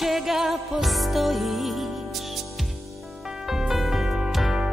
čega postojiš.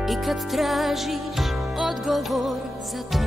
I kad tražiš odgovor za to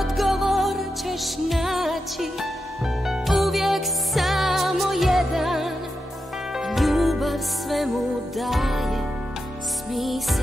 Odgovor ćeš naći uvijek samo jedan Ljubav svemu daje smisao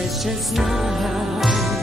it's just not how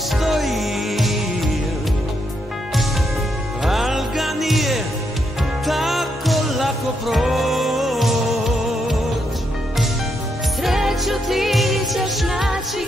postoji Al ga nije tako lako proć. Sreću ti ćeš naći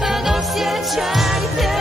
kad osjećaj